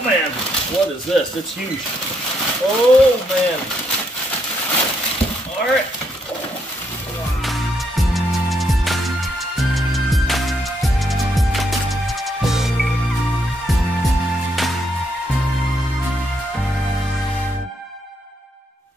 Oh man, what is this? It's huge. Oh man. All right.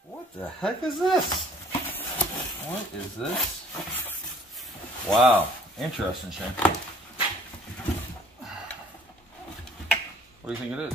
What the heck is this? What is this? Wow, interesting, Shane. It is?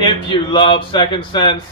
If you love Second Cents,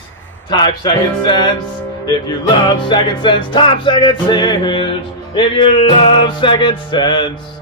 type Second Cents. If you love Second Cents, type Second Cents. If you love Second Cents,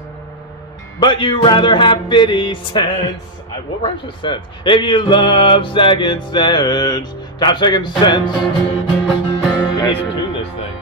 but you rather have 50 cents. I, what rhymes with sense? If you love Second Cents, type Second Cents. I need to tune this thing.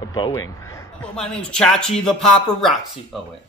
A Boeing. Hello, my name's Chachi the Paparazzi. Oh, wait.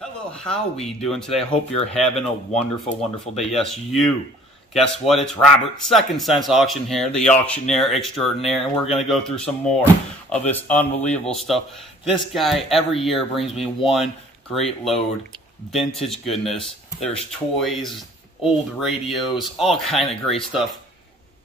Hello, how we doing today? I hope you're having a wonderful, wonderful day. Yes, you. Guess what? It's Robert, Second Cents Auction here, the auctioneer extraordinaire, and we're going to go through some more of this unbelievable stuff. This guy every year brings me one great load, vintage goodness. There's toys, old radios, all kind of great stuff.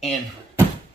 And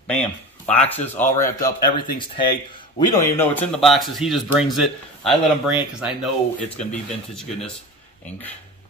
bam, boxes all wrapped up, everything's tagged. We don't even know what's in the boxes. He just brings it. I let him bring it because I know it's going to be vintage goodness. And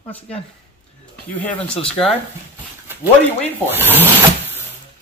once again, you haven't subscribed, what are you waiting for?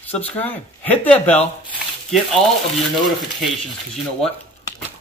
Subscribe. Hit that bell. Get all of your notifications because you know what?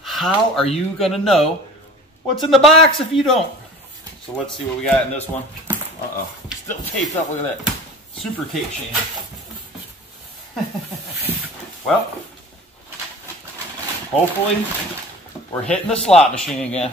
How are you going to know what's in the box if you don't? So let's see what we got in this one. Uh-oh. Still taped up. Look at that. Super tape chain. well, hopefully we're hitting the slot machine again.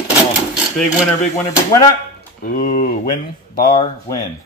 On. Big winner, big winner, big winner. Ooh, win, bar, win.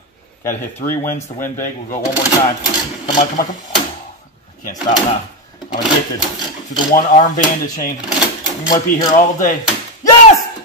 Got to hit three wins to win big. We'll go one more time. Come on, come on, come on. I can't stop now. I'm addicted to the one arm bandage chain. You might be here all day. Yes!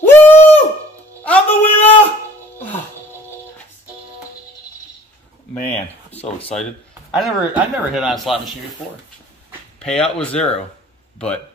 Woo! I'm the winner! Man, I'm so excited. I never I never hit on a slot machine before. Payout was zero, but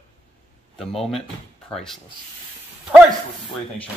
the moment priceless. Priceless! What do you think, Shane?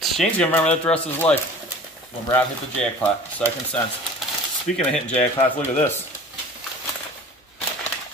Shane's gonna remember that the rest of his life. When Rob hit the jackpot, Second Cents. Speaking of hitting jackpots, look at this.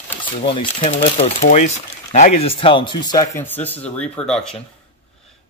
This is one of these tin litho toys. Now I can just tell in two seconds this is a reproduction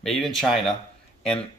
made in China. And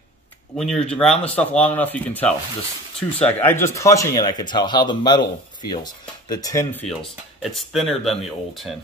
when you're around this stuff long enough, you can tell. Just two seconds. I just touching it, I could tell how the metal feels, the tin feels. It's thinner than the old tin.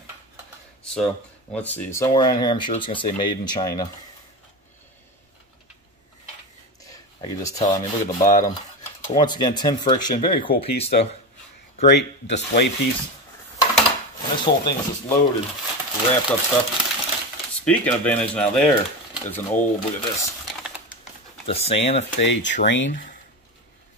So let's see. Somewhere on here, I'm sure it's going to say made in China. I can just tell. I mean, look at the bottom. But once again, tin friction. Very cool piece, though. Great display piece. And this whole thing is just loaded, wrapped up stuff. Speaking of vintage, now there is an old, look at this. The Santa Fe train.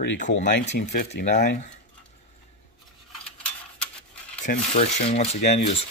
Pretty cool, 1959. Tin friction, once again, you just,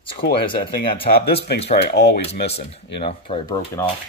it's cool, it has that thing on top. This thing's probably always missing, you know, probably broken off.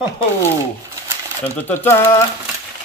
Oh, dun, dun, dun,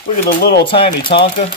look at the little tiny Tonka.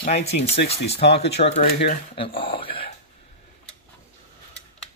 1960s Tonka truck right here. And oh, look at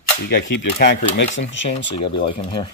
that. You gotta keep your concrete mixing, machine, so you gotta be like in here.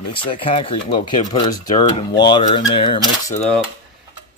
Mix that concrete. Little kid put his dirt and water in there, mix it up.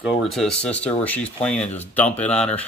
Go over to his sister where she's playing and just dump it on her.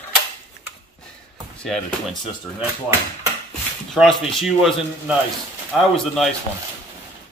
See, I had a twin sister, that's why. Trust me, she wasn't nice. I was the nice one.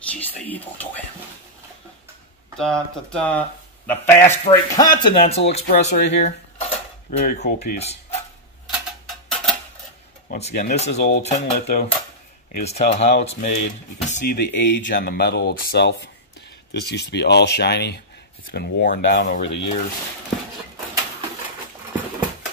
She's the evil twin. Da, da, da. The Fast Break Continental Express right here. Very cool piece. Once again, this is old tin litho. You just tell how it's made. You can see the age on the metal itself. This used to be all shiny. It's been worn down over the years.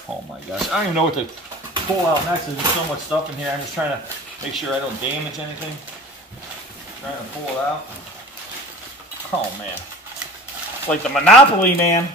Oh my gosh. I don't even know what to pull out next. There's so much stuff in here. I'm just trying to make sure I don't damage anything. Trying to pull it out. Oh man. It's like the Monopoly, man.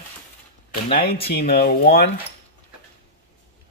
The 1901.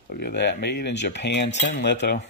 Look at that. Made in Japan. Tin litho.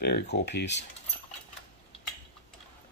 Very cool piece.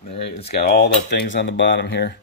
It's got all the things on the bottom here.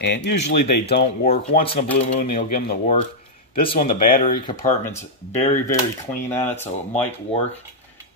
And usually they don't work. Once in a blue moon, you'll give them to work. This one, the battery compartment's very, very clean on it, so it might work.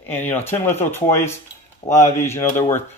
And, you know, Tin Litho toys, a lot of these, you know, they're worth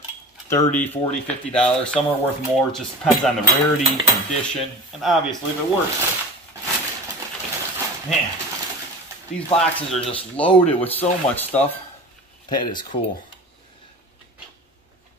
30 40 50 dollars some are worth more it just depends on the rarity condition and obviously if it works man these boxes are just loaded with so much stuff that is cool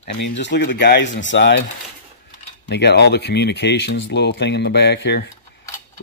i mean just look at the guys inside they got all the communications little thing in the back here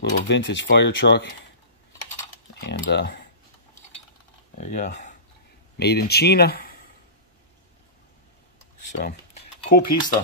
little vintage fire truck and uh there you go made in china so, cool piece though.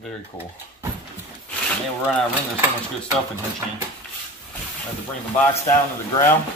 Very cool. Man, we're running out of room. There's so much good stuff in here, Shane. I have to bring the box down to the ground.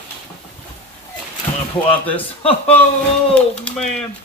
I'm gonna pull out this. Oh man,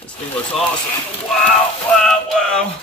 this thing looks awesome. Wow, wow, wow.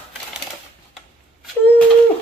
Woo.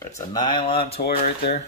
That's a nylon toy right there.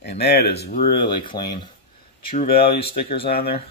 And that is really clean. True value stickers on there.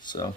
So,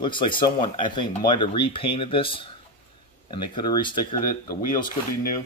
looks like someone, I think, might have repainted this. And they could have restickered it. The wheels could be new.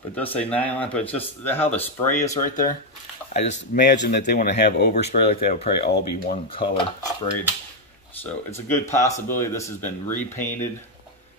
But it does say nylon, but just how the spray is right there. I just imagine that they want to have overspray like that. Would probably all be one color sprayed. So it's a good possibility this has been repainted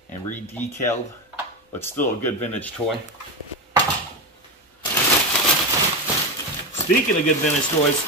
and re-decaled, but still a good vintage toy. Speaking of good vintage toys,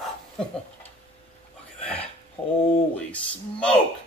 look at that. Holy smoke!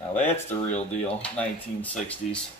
Now that's the real deal, 1960s.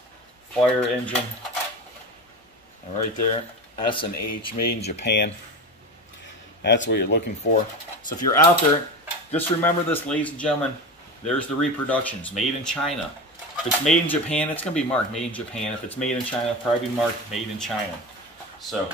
Fire engine. And right there, S and H, made in Japan. That's what you're looking for. So if you're out there, just remember this, ladies and gentlemen. There's the reproductions, made in China. If it's made in Japan, it's going to be marked made in Japan. If it's made in China, probably marked made in China. So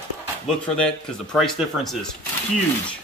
look for that because the price difference is huge.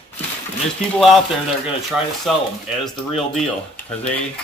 And there's people out there that are going to try to sell them as the real deal because they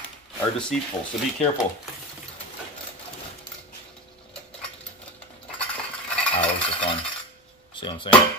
are deceitful. So be careful. See what I'm saying?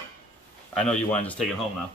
I know you want to just take it home now.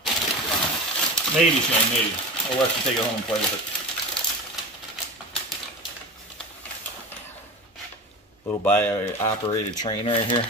Maybe, Shane, maybe. I'll let you take it home and play with it. Little bio-operated train right here.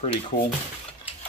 Pretty cool.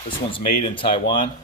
This one's made in Taiwan.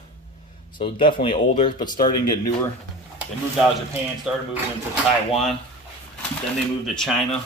So definitely older, but starting to get newer. They moved out of Japan, started moving into Taiwan. Then they moved to China.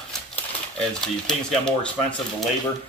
As the things got more expensive, the labor.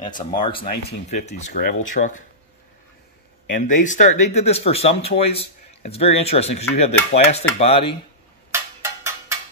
That's a Marx 1950s gravel truck. And they start they did this for some toys. It's very interesting because you have the plastic body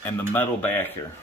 and the metal back here.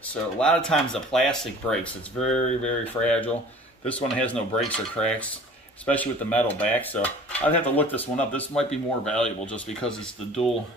So a lot of times the plastic breaks. It's very, very fragile. This one has no breaks or cracks especially with the metal back. So I'd have to look this one up. This might be more valuable just because it's the dual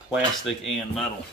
plastic and metal.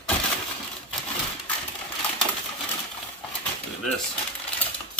Look at this.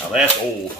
Now that's old.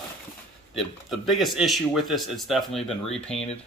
The, the biggest issue with this, it's definitely been repainted.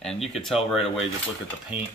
And you could tell right away, just look at the paint.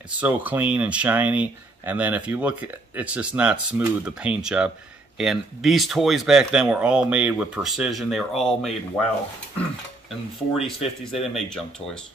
It's so clean and shiny. And then if you look, it's just not smooth, the paint job. And these toys back then were all made with precision. They were all made well. in the 40s, 50s, they didn't make junk toys.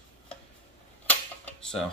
So,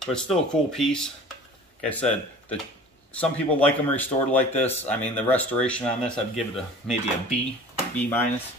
but it's still a cool piece. Like I said, the, some people like them restored like this. I mean, the restoration on this, I'd give it a maybe a B, B minus.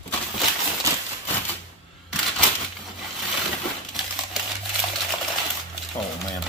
Oh man,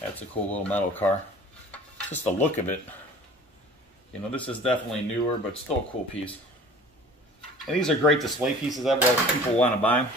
that's a cool little metal car. Just the look of it. You know, this is definitely newer, but still a cool piece. And these are great display pieces. That way people want to buy them.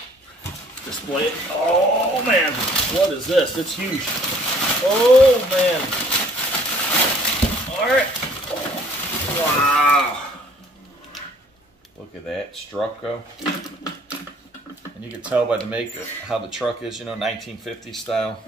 Display it. Oh man, what is this? It's huge. Oh man. All right. Wow. Look at that Structo. And you can tell by the make how the truck is, you know, 1950 style.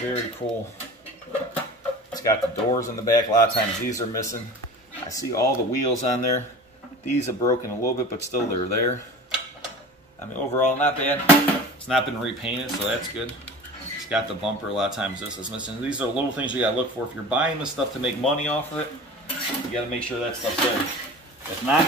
Very cool. It's got the doors in the back. A lot of times these are missing. I see all the wheels on there. These are broken a little bit, but still they're there. I mean, overall, not bad. It's not been repainted, so that's good. Got the bumper. A lot of times this is missing. These are little things you got to look for. If you're buying this stuff to make money off of it, you got to make sure that stuff's there. If not,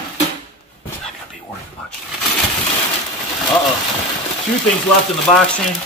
it's not to be worth much. Uh-oh. Two things left in the box, Shane.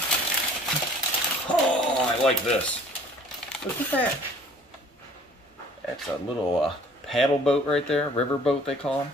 Oh, I like this. Look at that. That's a little uh, paddle boat right there, river boat they call them.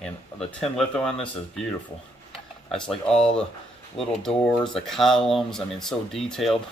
And the tin litho on this is beautiful. That's like all the little doors, the columns. I mean, so detailed.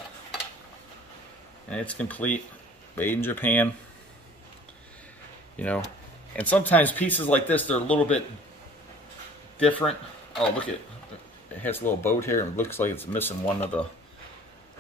And it's complete. Made in Japan. You know, and sometimes pieces like this, they're a little bit different. Oh, look at it has a little boat here and looks like it's missing one of the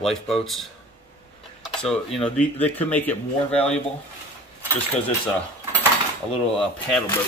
lifeboats. So, you know, they, they could make it more valuable just because it's a, a little uh, paddle boat.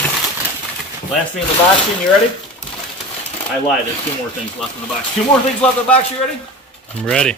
Last thing in the box, you ready? I lied, there's two more things left in the box. Two more things left in the box, you ready? I'm ready.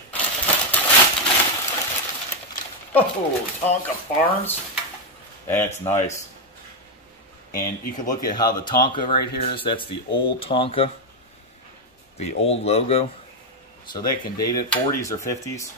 Oh, Tonka Farms. That's nice. And you can look at how the Tonka right here is. That's the old Tonka. The old logo. So they can date it 40s or 50s.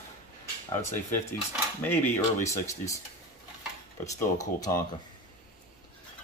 I would say 50s, maybe early 60s. But still a cool Tonka.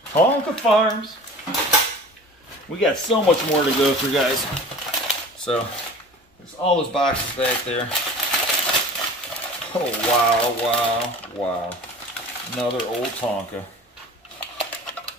Tonka Farms. We got so much more to go through, guys. So, there's all those boxes back there. Oh, wow, wow, wow. Another old Tonka.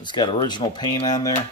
It's got original paint on there.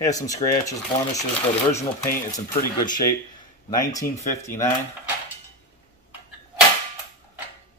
Has some scratches, blemishes, but original paint. It's in pretty good shape. 1959.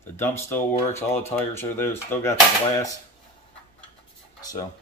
The dump still works. All the tires are there. Still got the glass. So,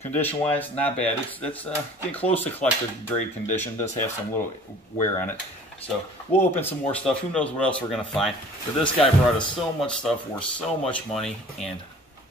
condition-wise, not bad. It's it's uh, getting close to collector grade condition. Does have some little wear on it. So we'll open some more stuff. Who knows what else we're gonna find? But this guy brought us so much stuff worth so much money, and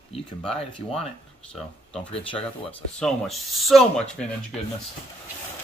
you can buy it if you want it. So don't forget to check out the website. So much, so much vintage goodness.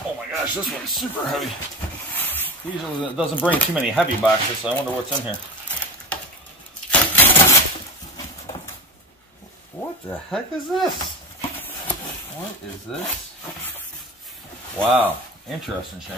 Oh my gosh, this one's super heavy. Usually it doesn't bring too many heavy boxes, so I wonder what's in here. What the heck is this? What is this? Wow, interesting, Shane.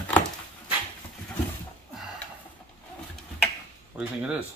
What do you think it is?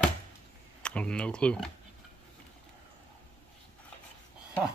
I have no clue. Huh.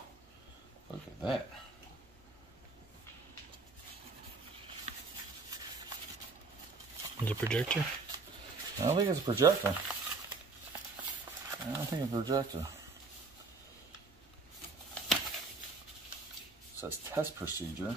Look at that. Is it a projector? I don't think it's a projector. I don't think it's a projector. Says test procedure.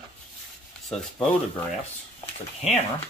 Says photographs. A camera.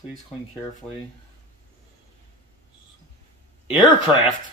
Please clean carefully. Aircraft.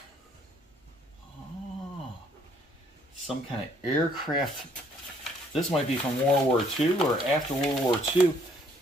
Oh, some kind of aircraft. This might be from World War II or after World War II.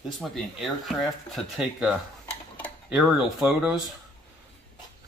This might be an aircraft to take uh, aerial photos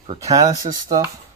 for reconnaissance stuff.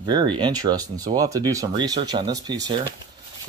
Very interesting. So we'll have to do some research on this piece here.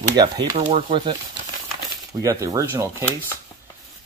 We got paperwork with it. We got the original case.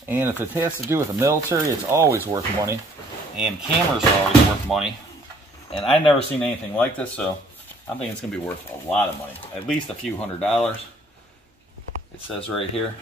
And if it has to do with the military, it's always worth money. And cameras are always worth money. And I've never seen anything like this, so I'm thinking it's going to be worth a lot of money. At least a few hundred dollars. It says right here.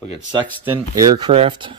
Look at Sexton Aircraft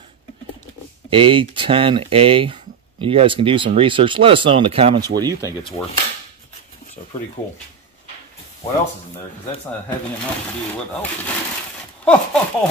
A10A. You guys can do some research. Let us know in the comments what you think it's worth. So pretty cool. What else is in there? Because that's not heavy enough to be what else is in there. Oh,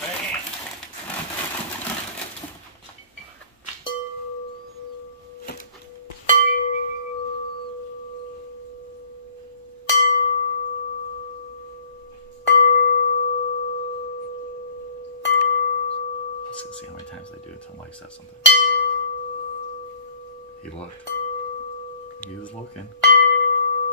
man.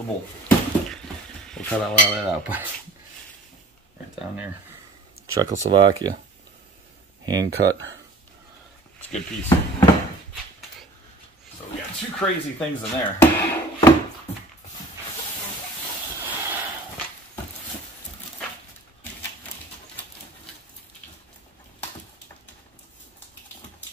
Crystal Bowl. We'll cut a lot of that out. but right down there. Czechoslovakia. Hand cut. It's a good piece. So we got two crazy things in there.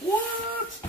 What?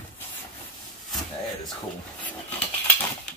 That is cool.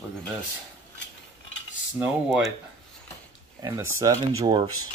Look at this. Snow White And the Seven Dwarfs.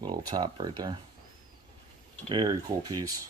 Little top right there. Very cool piece.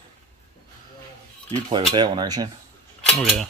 You play with that one, aren't you? Oh yeah.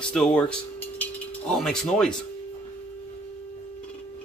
Still works. Oh, it makes noise.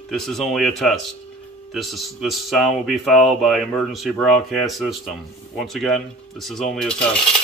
This is only a test. This is this sound will be followed by emergency broadcast system. Once again, this is only a test.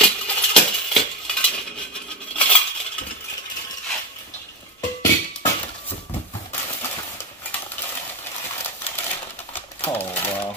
Oh, wow.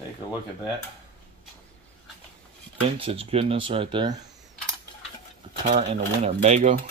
Take a look at that. Vintage goodness right there. The car and the winner, Mego.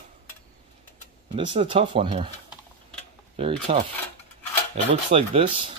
And this is a tough one here. Very tough. It looks like this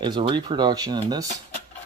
is a reproduction and this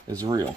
is real.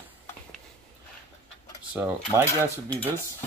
So my guess would be this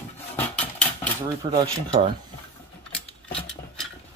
is a reproduction car.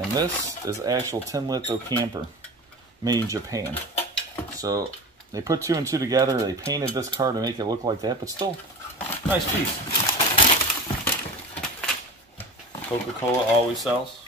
And this is actual tin litho camper made in Japan. So they put two and two together. They painted this car to make it look like that, but still, nice piece. Coca-Cola always sells.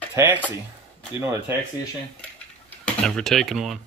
Taxi. Do you know what a taxi is, Shane? Never taken one.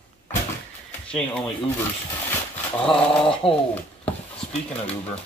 Shane only Ubers. Oh, speaking of Uber.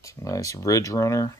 It's a nice Ridge Runner.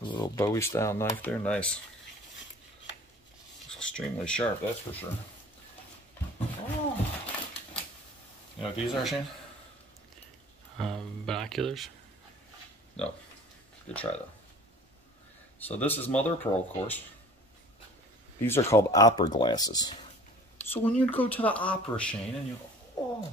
A little Bowie style knife there, nice. Extremely sharp, that's for sure. Oh. You know what these are, Shane? Um, binoculars. No. Good try though. So this is mother of pearl, of course. These are called opera glasses. So when you'd go to the opera, Shane, and you, oh,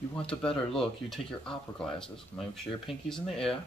you want a better look, you take your opera glasses, make sure your pinky's in the air,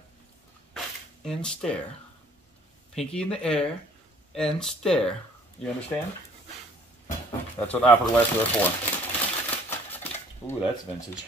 and stare. Pinky in the air, and stare. You understand? That's what opera glasses are for. Ooh, that's vintage.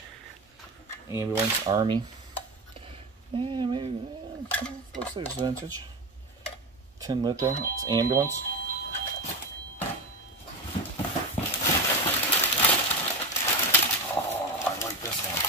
Ambulance, army. Yeah, maybe. Yeah, looks like it's vintage. Tin litho. It's ambulance. Oh, I like this one.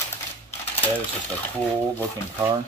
That is just a cool looking car.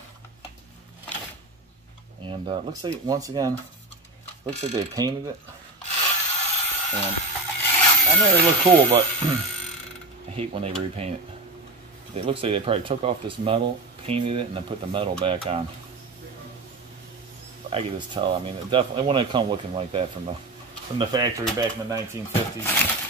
And uh, looks like once again, looks like they painted it. And I know they look cool, but I hate when they repaint it. It looks like they probably took off this metal, painted it, and then put the metal back on. I can just tell. I mean, it definitely it wouldn't come looking like that from the from the factory back in the 1950s.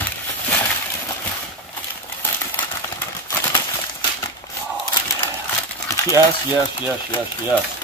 Yes, yes, yes, yes, yes.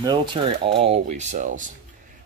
Military always sells.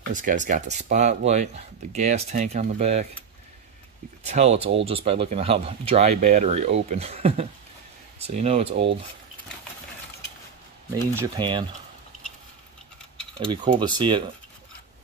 This guy's got the spotlight, the gas tank on the back. You can tell it's old just by looking at how the dry battery opened. so you know it's old. Made in Japan. It'd be cool to see it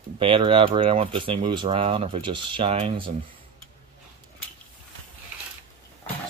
battery operated. I if this thing moves around or if it just shines and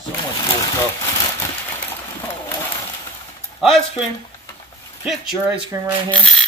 so much cool stuff. Oh. Ice cream. Get your ice cream right here.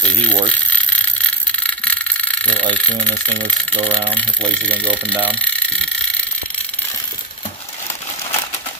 Let's he works. Little ice cream. This thing lets go around. His legs are gonna go up and down.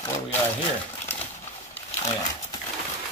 What do we got here? Man,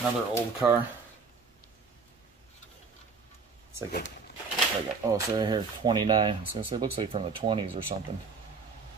another old car. It's like a, like a oh, so right here, 29. I was gonna say, it looks like from the 20s or something.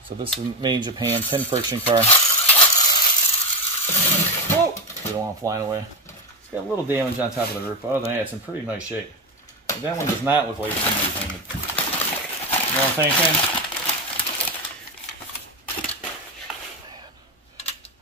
So this is made in Japan, 10 friction car. Whoa! We don't want flying away. It's got a little damage on top of the roof, but other than that, it's in pretty nice shape. But that one does not look like somebody painted. You know what I'm saying?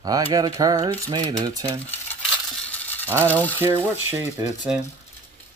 I got a car, it's made of tin. I don't care what shape it's in.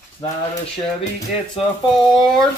It's not a Chevy, it's a Ford.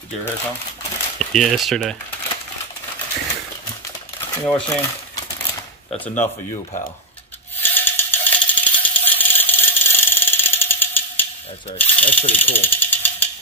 Did you ever hear that song? Yesterday. You know what, Shane? That's enough of you, pal. So that's pretty cool.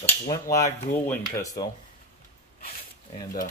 The flintlock dual wing pistol. And uh,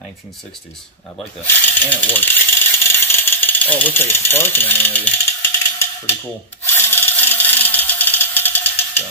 1960s. I like that. And it works. Oh, it looks like it's sparking in there maybe. Pretty cool. So,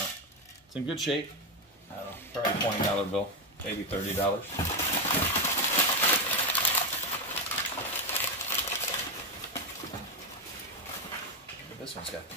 it's in good shape. I don't know, probably $20 bill, maybe $30.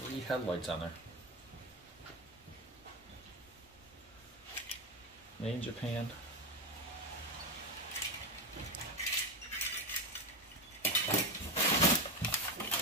Three headlights on there. Made in Japan.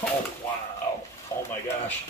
Oh wow! Oh my gosh!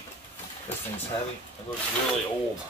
This thing's heavy. It looks really old.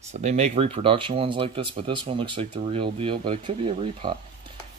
So they make reproduction ones like this, but this one looks like the real deal. But it could be a repop.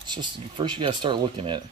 It's just first you gotta start looking at it.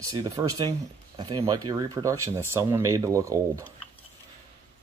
See, the first thing I think it might be a reproduction that someone made to look old.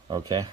Okay.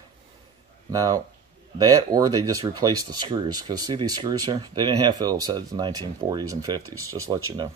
Now, that or they just replaced the screws. Because see these screws here? They didn't have Phillips heads in the 1940s and 50s. Just let you know.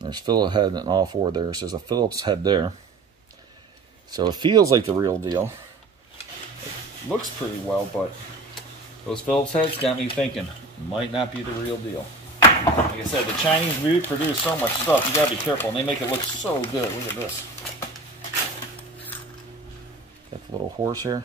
There's Phillips head in all four there. So there's a Phillips head there. So it feels like the real deal. It looks pretty well, but those Phillips heads got me thinking. Might not be the real deal. Like I said, the Chinese reproduce so much stuff. You gotta be careful, and they make it look so good. Look at this. Got the little horse here.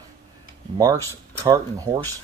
Marx Cart and Horse.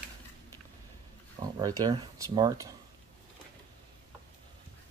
Oh, right there. It's marked.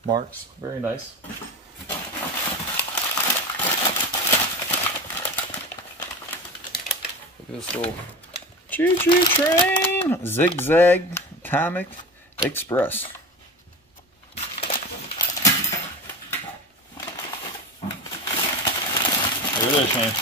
Marx. Very nice. Look at this little choo-choo train. Zigzag Comic Express. Here it is, Shane.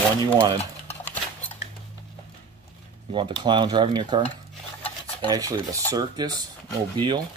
The one you wanted. You want the clown driving your car? It's actually the Circus Mobile.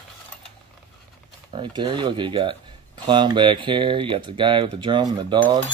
Right there, you look at you got clown back here, you got the guy with the drum and the dog,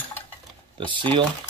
the seal.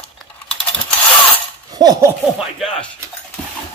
Oh my gosh!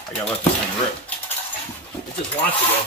I gotta let this thing rip. It just wants to go.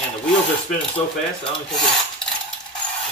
Man, the wheels are spinning so fast, I don't think it's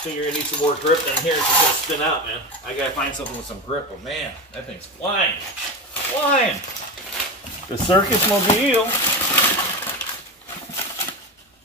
I think you're gonna need some more grip down here. It's gonna spin out, man. I gotta find something with some grip, but man, that thing's flying. Flying! The Circus Mobile.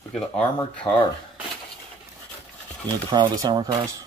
Look at the armored car. You know what the problem with this armored car is?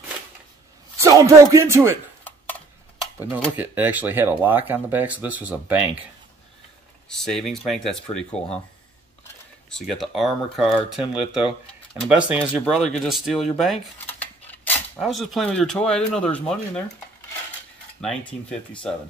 Someone broke into it! But no, look, at it actually had a lock on the back, so this was a bank. Savings bank, that's pretty cool, huh? So you got the armor car, Tim though. and the best thing is your brother could just steal your bank. I was just playing with your toy. I didn't know there was money in there. 1957.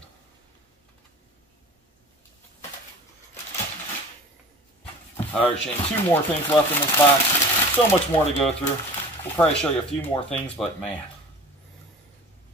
All right, Shane, two more things left in this box. So much more to go through. We'll probably show you a few more things, but man.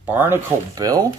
Barnacle Bill?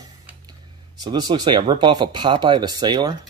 So this looks like a ripoff of Popeye the Sailor.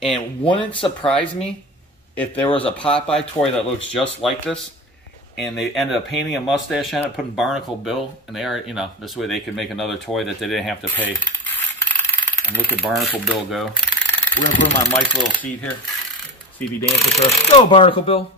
And wouldn't surprise me if there was a Popeye toy that looks just like this, and they ended up painting a mustache on it, putting Barnacle Bill, and they are, you know, this way they could make another toy that they didn't have to pay. And look at Barnacle Bill go. We're gonna put him on Mike's little seat here. See if he dances for us. Go, Barnacle Bill.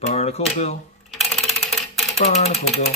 Barnacle Bill. Barnacle Bill.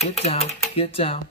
Get down, get down.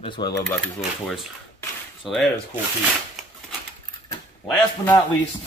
That's what I love about these little toys. So that is cool too. Last but not least,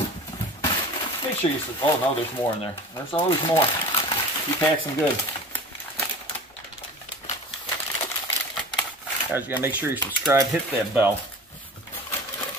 make sure you. Oh no, there's more in there. There's always more. He packs them good. Guys, you gotta make sure you subscribe, hit that bell.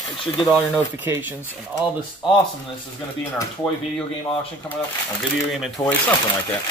Make sure you get all your notifications, and all this awesomeness is gonna be in our toy video game auction coming up. Our video game and toys, something like that.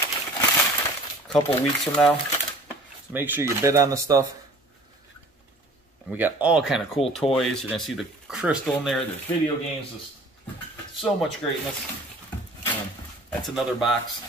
A couple weeks from now. So make sure you bid on the stuff. And we got all kind of cool toys. You're gonna see the crystal in there. There's video games. There's so much greatness. Um, that's another box.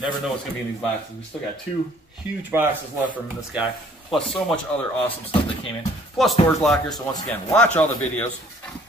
Never know what's gonna be in these boxes. We still got two huge boxes left from this guy. Plus so much other awesome stuff that came in. Plus storage lockers. So once again, watch all the videos.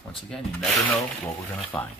Once again, you never know what we're gonna find.